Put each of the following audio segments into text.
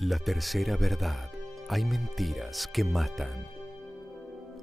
La tercera verdad. Hay mentiras que matan.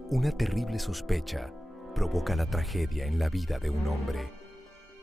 Una terrible sospecha provoca la tragedia en la vida de un hombre.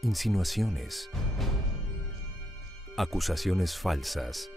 Insinuaciones. Acusaciones falsas.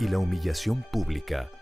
Y la humillación pública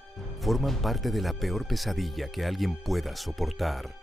forman parte de la peor pesadilla que alguien pueda soportar.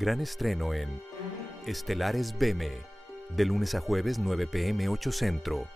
Gran estreno en Estelares Beme, de lunes a jueves 9 pm 8 centro